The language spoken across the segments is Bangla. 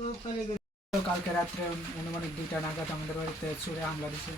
তো কালকে রাত্রে অনুমানিক দুইটা নাগাদ আমাদের বাড়িতে চুরে হামলা দিছে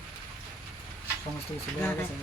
সমস্ত কিছু লেগে গেছে।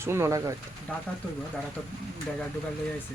শূন্য লাগায় ডাকা তো তারা তো ডেগা ডুকা লেগে আছে।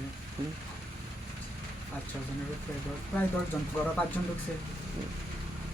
পাঁচ ছ জনের উপরে দশ প্রায় দশজন বড় পাঁচজন ঢুকছে।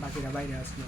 বাকিরা বাইরে আসলো।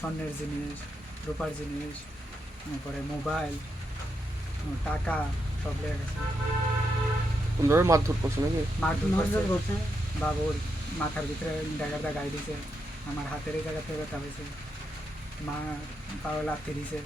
স্বর্ণের জিনিস রূপার জিনিস তারপরে মোবাইল টাকা সব লেগে গেছে। তোমরা মারধর করছ নাকি? মারধর করছে। বাবুর মাথার ভিতরে গায়ে দিছে। আমার হাতের এই জায়গাতে ব্যথা হয়েছে। মা পাও লাথি দিছে।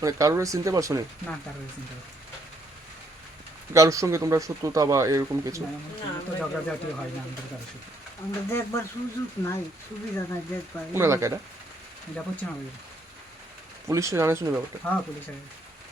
মানে কারোর চিনতে পারছ না? না তার ওই কারোর সঙ্গে তোমরা শত্রুতা বা এরকম কিছু? হয় না আমাদের কারোর সাথে। আমরা দেখবার সুযোগ নাই সুবিধা নাই দেখবার। কোন এলাকায় এটা? পুলিশে জানাইছো না ব্যাপারটা? হ্যাঁ পুলিশ।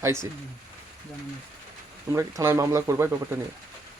আইসি। তোমরা কি থানায় মামলা করবে এই ব্যাপারটা নিয়ে?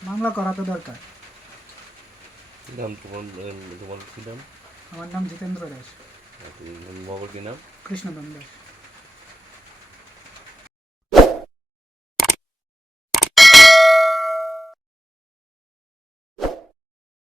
মামলা করা তো দরকার। নাম তোমার তোমার কি নাম? আমার নাম জিতেন্দ্র দাস। মগর কি নাম? কৃষ্ণ দাস।